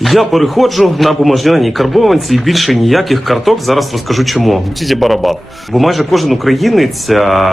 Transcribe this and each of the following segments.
Я переходжу на бумажняній карбованці і більше ніяких карток. Зараз розкажу чому. Тіті барабан. Бо майже кожен українець,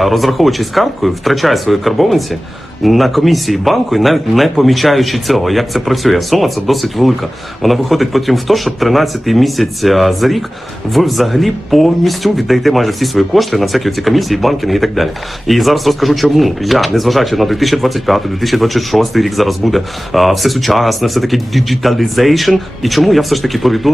розраховуючись карткою, втрачає свої карбованці на комісії банку і навіть не помічаючи цього. Як це працює? Сума це досить велика. Вона виходить потім в те, що 13-й місяць за рік ви взагалі повністю віддаєте майже всі свої кошти на всякі ці комісії, банкінги і так далі. І зараз розкажу, чому я, незважаючи на 2025-2026 рік зараз буде а, все сучасне, все таки digitalization, і чому я все ж таки поведу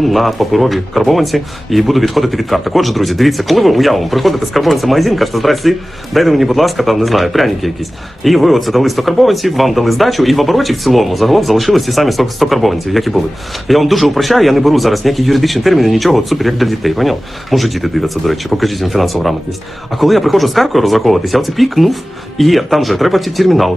на паперові карбованці і буду відходити від карток. Отже, друзі, дивіться, коли ви уявимо, приходите з карбованцем магазин, кажете, здрасте, дайте мені, будь ласка, там не знаю, пряники якісь. І ви оце дали 100 карбованців, вам дали здачу, і в обороті в цілому загалом залишились ті самі 100, 100 карбованців, які були. Я вам дуже упрощаю, я не беру зараз ніякі юридичні терміни, нічого супер, як для дітей. Поняв? Може, діти дивляться, до речі, покажіть їм фінансову грамотність. А коли я приходжу з каркою розраховуватися, я оце пікнув, і там же треба термінал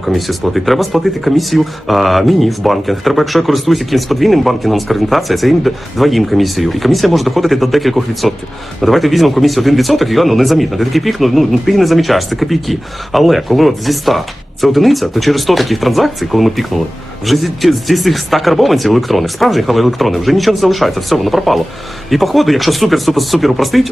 комісію сплатити, треба сплатити комісію а, мені в банкінг. Треба, якщо я користуюсь якимось подвійним банкінгом з карбінтації, це їм двоїм комісію. І комісія може доходити до декількох відсотків. Ну давайте візьмемо комісію 1%, і ну незамітно. Ти такий пік, ну, ну ти не замічаєш, це копійки. Але коли от зі 100 це одиниця, то через 100 таких транзакцій, коли ми пікнули, вже зі, цих 100 карбованців електронних, справжніх, але електронних, вже нічого не залишається, все, воно пропало. І походу, якщо супер супер супер упростить,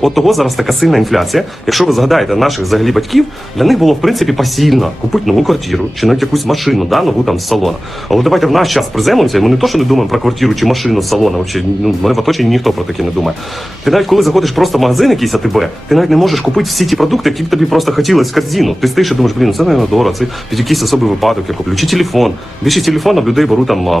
от того зараз така сильна інфляція. Якщо ви згадаєте наших взагалі батьків, для них було в принципі пасільно купити нову квартиру чи навіть якусь машину, да, нову там з салона. Але давайте в наш час приземлимося, і ми не то, що не думаємо про квартиру чи машину з салона, вообще, ну, мене в оточенні ніхто про таке не думає. Ти навіть коли заходиш просто в магазин якийсь АТБ, ти навіть не можеш купити всі ті продукти, які б тобі просто хотілося з корзину. Ти стоїш і думаєш, блін, ну це не дорого, це під якийсь особий випадок я куплю. Чи телефон. Більшість телефонів людей беруть там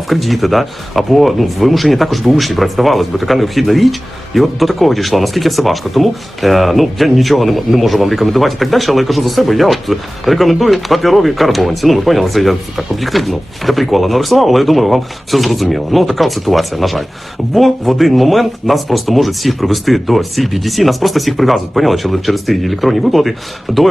в кредити, да? або ну, вимушені також бушні брати, здавалось, бо така необхідна річ. І от до такого дійшло. Наскільки все важко. Тому е, ну, я нічого не, не можу вам рекомендувати і так далі, але я кажу за себе, я от рекомендую паперові карбованці. Ну, ви поняли, це я так об'єктивно для прикола нарисував, але я думаю, вам все зрозуміло. Ну, така от ситуація, на жаль. Бо в один момент нас просто можуть всіх привести до CBDC, нас просто всіх прив'язують, поняли, через- ті електронні виплати до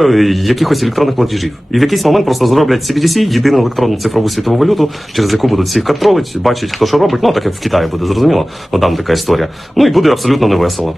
е, якихось електронних платежів. І в якийсь момент просто зроблять CBDC, єдину електронну цифрову світову валюту, через яку будуть всіх контролити, бачить, хто що робить. Ну, так як в Китаї буде, зрозуміло. От там така історія. Ну і буде абсолютно невесело.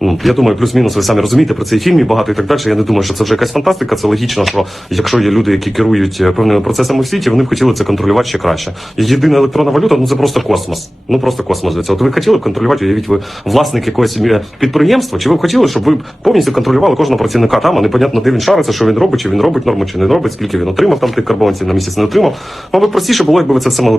Ну, я думаю, плюс-мінус ви самі розумієте про цей фільм і багато і так далі. Я не думаю, що це вже якась фантастика. Це логічно, що якщо є люди, які керують е, певними процесами в світі, вони б хотіли це контролювати ще краще. Єдина електронна валюта, ну це просто космос. Ну просто космос для цього. От ви хотіли б контролювати, уявіть, ви власник якогось е, підприємства, чи ви б хотіли, щоб ви повністю контролювали кожного працівника там, а непонятно, де він шариться, що він робить, чи він робить норму, чи не робить, скільки він отримав там тих карбованців на місяць не отримав. Мабуть, простіше було, якби ви це все могли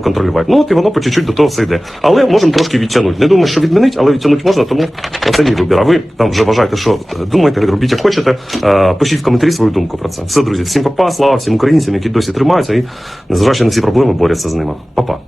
контролювати. Ну от і воно по чуть-чуть до того все йде. Але можемо трошки відтягнути. Не думаю, що відмінить, але відтягнути можна, тому оце мій вибір. Ви там вже вважаєте, що е, думаєте, робіть як хочете. Е, Пишіть в коментарі свою думку про це. Все, друзі, всім папа, слава всім українцям, які досі тримаються і незважаючи на всі проблеми, борються з ними. Папа.